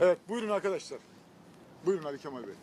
Evet buyurun arkadaşlar. Buyurun Ali Kemal Bey.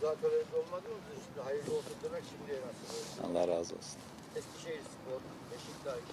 Zaten öyle olmadınız mı? Şimdi hayırlı olsun demek şimdiye nasıl oldu? Allah razı olsun. Eskişehir Spor, Beşiktaş,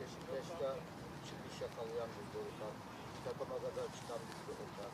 Beşiktaş'ta çıkış yakalayan bir Dorukhan. Takıma kadar çıkan bir Dorukhan.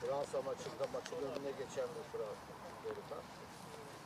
Fransa maçında maçın önüne geçen bir Fransa Dorukhan.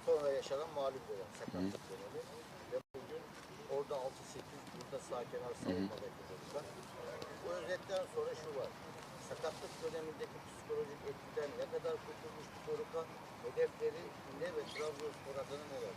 Sonra yaşanan mağlup dönem, sakatlık dönemi. Ve bugün orada 6-8, burada sağ kenar savunmadaki Dorukhan. Bu özetten sonra şu var. Sakatlık dönemindeki psikolojik etkiden ne kadar kurtulmuş bu? Hedefleri ne ve Trabzonspor adına neler?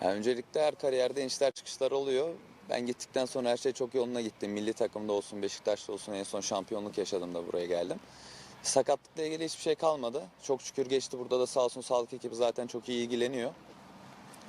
Yani öncelikle her kariyerde inişler çıkışlar oluyor. Ben gittikten sonra her şey çok yoluna gitti. Milli takımda olsun, Beşiktaş'ta olsun en son şampiyonluk yaşadım da buraya geldim. Sakatlıkla ilgili hiçbir şey kalmadı. Çok şükür geçti. Burada da sağ olsun sağlık ekibi zaten çok iyi ilgileniyor.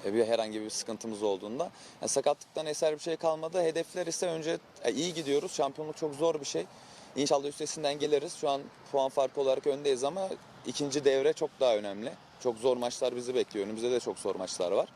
E, Bir herhangi bir sıkıntımız olduğunda. Yani sakatlıktan eser bir şey kalmadı. Hedefler ise önce iyi gidiyoruz. Şampiyonluk çok zor bir şey. İnşallah üstesinden geliriz. Şu an puan farkı olarak öndeyiz ama ikinci devre çok daha önemli. Çok zor maçlar bizi bekliyor. Önümüzde de çok zor maçlar var.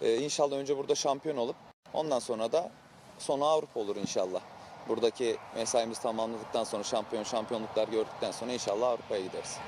Ee, inşallah önce burada şampiyon olup ondan sonra da sonu Avrupa olur inşallah. Buradaki mesaimizi tamamladıktan sonra şampiyon şampiyonluklar gördükten sonra inşallah Avrupa'ya gideriz.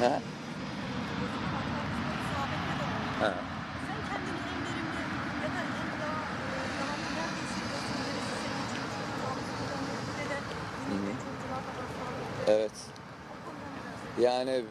He. He. Sen kendini en verimli ya da en daha daha neredeyse hissediyorsun senin için çok daha yine de çocuklar kadar sağlıklı. Evet. O konuda ne dersin? Yani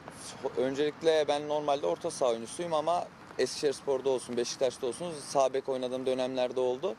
öncelikle ben normalde orta saha oyuncusuyum ama Eskişehir Spor'da olsun, Beşiktaş'ta olsun sağ bek oynadığım dönemlerde oldu.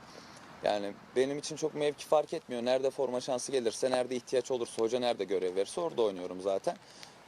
Yani benim için çok mevki fark etmiyor. Nerede forma şansı gelirse, nerede ihtiyaç olursa, hoca nerede görev verirse orada oynuyorum zaten.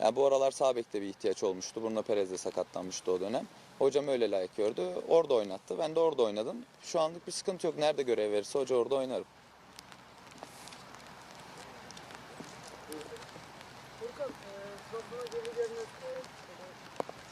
Yani bu aralar sağ bekte bir ihtiyaç olmuştu. Bruno Perez de sakatlanmıştı o dönem. Hocam öyle layık gördü. Orada oynattı. Ben de orada oynadım. Şu anlık bir sıkıntı yok. Nerede görev verirse hoca orada oynarım. Furkan, e, Trabzon'a geri gelmek e,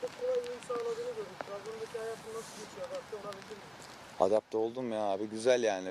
çok kolay uyum sağladığını gördüm. Trabzon'daki hayatın nasıl geçiyor? Adapte olabildin mi? Adapte oldum ya abi güzel yani.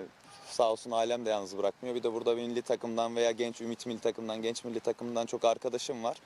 Sağ olsun ailem de yalnız bırakmıyor. Bir de burada milli takımdan veya genç ümit milli takımdan, genç milli takımdan çok arkadaşım var.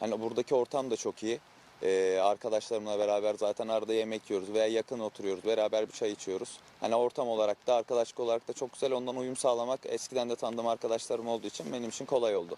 Hani buradaki ortam da çok iyi. Ee, arkadaşlarımla beraber zaten arada yemek yiyoruz veya yakın oturuyoruz. Beraber bir çay içiyoruz. Hani ortam olarak da arkadaşlık olarak da çok güzel. Ondan uyum sağlamak eskiden de tanıdığım arkadaşlarım olduğu için benim için kolay oldu.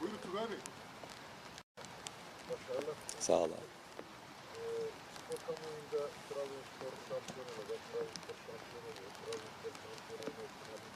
Buyurun Turgay Bey. Başarılar. Sağ olun. Ee, spor kamuoyunda Trabzonspor şampiyon olacak, Trabzonspor şampiyon oluyor, Trabzonspor şampiyon olma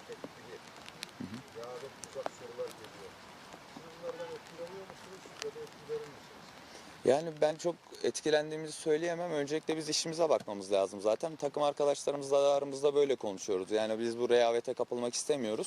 Yani ben çok etkilendiğimizi söyleyemem. Öncelikle biz işimize bakmamız lazım zaten. Takım arkadaşlarımızla aramızda böyle konuşuyoruz. Yani biz bu rehavete kapılmak istemiyoruz.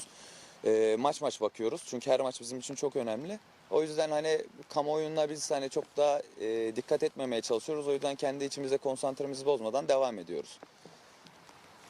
Ee, maç maç bakıyoruz. Çünkü her maç bizim için çok önemli. O yüzden hani kamuoyuna biz hani çok daha e, dikkat etmemeye çalışıyoruz. O yüzden kendi içimize konsantremizi bozmadan devam ediyoruz.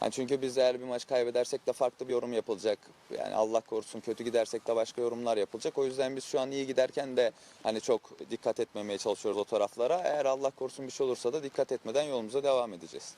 Yani çünkü biz eğer bir maç kaybedersek de farklı bir yorum yapılacak. Yani Allah korusun kötü gidersek de başka yorumlar yapılacak. O yüzden biz şu an iyi giderken de hani çok dikkat etmemeye çalışıyoruz o taraflara. Eğer Allah korusun bir şey olursa da dikkat etmeden yolumuza devam edeceğiz.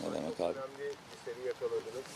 Ne demek abi? önemli bir seri yakaladınız.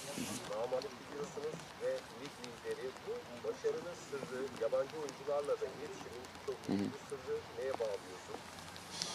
Namalip gidiyorsunuz ve lig lideri. Bu başarının sırrı, yabancı oyuncularla da iletişimin çok büyük bir sırrı neye bağlıyorsun?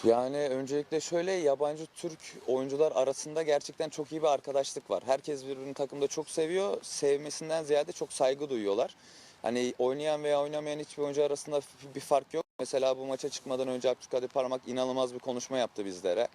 Yani öncelikle şöyle yabancı Türk oyuncular arasında gerçekten çok iyi bir arkadaşlık var. Herkes birbirini takımda çok seviyor. Sevmesinden ziyade çok saygı duyuyorlar. Hani oynayan veya oynamayan hiçbir oyuncu arasında bir fark yok. Mesela bu maça çıkmadan önce Abdülkadir Parmak inanılmaz bir konuşma yaptı bizlere.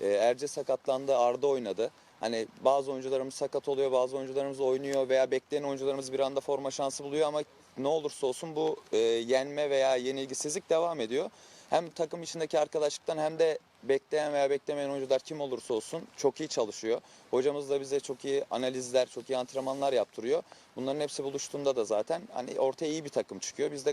Ee, Erce sakatlandı, Arda oynadı. Hani bazı oyuncularımız sakat oluyor, bazı oyuncularımız oynuyor veya bekleyen oyuncularımız bir anda forma şansı buluyor ama ne olursa olsun bu e, yenme veya yenilgisizlik devam ediyor. Hem takım içindeki arkadaşlıktan hem de bekleyen veya beklemeyen oyuncular kim olursa olsun çok iyi çalışıyor. Hocamız da bize çok iyi analizler, çok iyi antrenmanlar yaptırıyor. Bunların hepsi buluştuğunda da zaten hani ortaya iyi bir takım çıkıyor. Biz de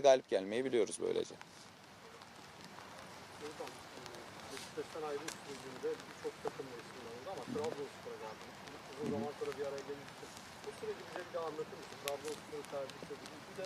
galip gelmeyi biliyoruz böylece. Beşiktaş'tan ayrılış sürecinde birçok takım mevsiminde oldu ama Trabzonspor'a geldin. Uzun zaman sonra bir araya gelmiştin. Bu süreci bize bir daha anlatır mısın? Trabzonspor'u tercih edildi. Bir de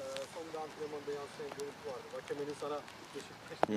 e, son bir antrenmanda yansıyan görüntü vardı. Hakemenin sana Beşiktaş'ta.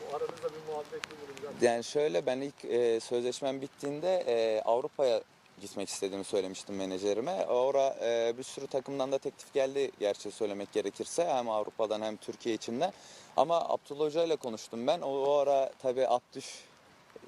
Bu aranızda bir muhabbet mi bulunacak? Yani şöyle ben ilk e, sözleşmem bittiğinde e, Avrupa'ya gitmek istediğimi söylemiştim menajerime. Ora e, bir sürü takımdan da teklif geldi gerçi söylemek gerekirse hem Avrupa'dan hem Türkiye içinde. Ama Abdullah Hoca ile konuştum ben. O, o ara tabii Abdüş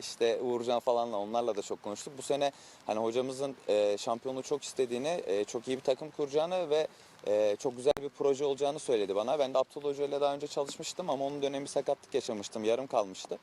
işte Uğurcan falanla onlarla da çok konuştuk. Bu sene hani hocamızın e, şampiyonluğu çok istediğini, e, çok iyi bir takım kuracağını ve e, çok güzel bir proje olacağını söyledi bana. Ben de Abdullah Hoca ile daha önce çalışmıştım ama onun dönemi sakatlık yaşamıştım. Yarım kalmıştı.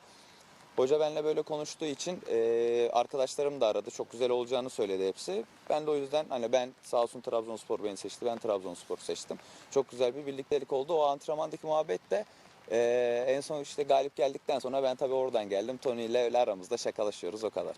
Hoca benimle böyle konuştuğu için e, arkadaşlarım da aradı. Çok güzel olacağını söyledi hepsi. Ben de o yüzden hani ben sağ olsun Trabzonspor beni seçti. Ben Trabzonspor seçtim. Çok güzel bir birliktelik oldu. O antrenmandaki muhabbet de e, en son işte galip geldikten sonra ben tabii oradan geldim. Tony ile öyle aramızda şakalaşıyoruz o kadar.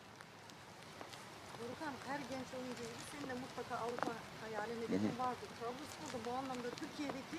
Burkan her genç oyuncu gibi senin de mutlaka Avrupa hayalin hedefin vardır. Trabzonspor da bu anlamda Türkiye'deki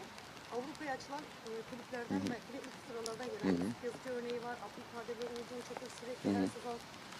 Avrupa'ya açılan e, kulüplerden belki de ilk sıralardan gelen bir yazıcı örneği var. Abdülkadir ve Uğurcan Çakır sürekli her sezon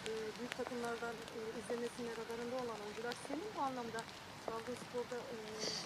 e, büyük takımlardan e, izlenmesinin radarında olan oyuncular. Senin bu anlamda Trabzonspor'da e,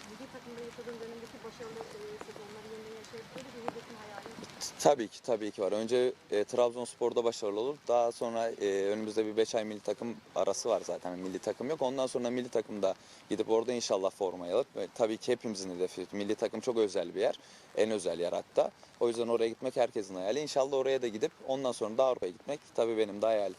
milli takımda yaşadığın dönemdeki başarılı e, sezonları yeniden yaşayıp böyle bir hedefin hayalin Tabii ki tabii ki var. Önce e, Trabzonspor'da başarılı olur. Daha sonra e, önümüzde bir 5 ay milli takım arası var zaten. Milli takım yok. Ondan sonra milli takımda gidip orada inşallah formayı alıp ve tabii ki hepimizin hedefi. Milli takım çok özel bir yer. En özel yer hatta. O yüzden oraya gitmek herkesin hayali. İnşallah oraya da gidip ondan sonra da Avrupa'ya gitmek tabii benim de hayalim.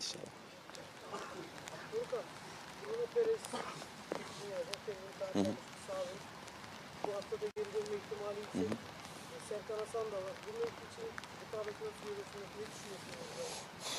İnşallah. Performansı sağlayıp bu hafta da geri dönme ihtimali yüksek. E, Serkan Hasan da var. Bunun için? Ne düşünüyorsunuz?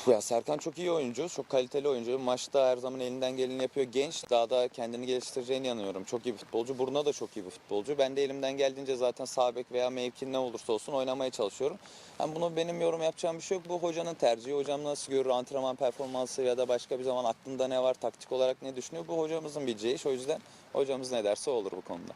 Ya Serkan çok iyi oyuncu, çok kaliteli oyuncu. Maçta her zaman elinden geleni yapıyor. Genç, daha da kendini geliştireceğine inanıyorum. Çok iyi bir futbolcu. Buruna da çok iyi bir futbolcu. Ben de elimden geldiğince zaten sağ bek veya mevki ne olursa olsun oynamaya çalışıyorum. Yani bunu benim yorum yapacağım bir şey yok. Bu hocanın tercihi. Hocam nasıl görür antrenman performansı ya da başka bir zaman aklında ne var, taktik olarak ne düşünüyor? Bu hocamızın bileceği iş. O yüzden hocamız ne derse olur bu konuda.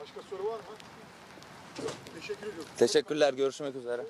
Başka soru var mı? Teşekkür ediyorum. Teşekkürler. Görüşmek üzere.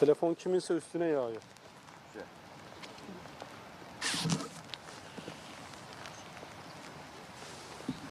Telefon kiminse üstüne yağıyor.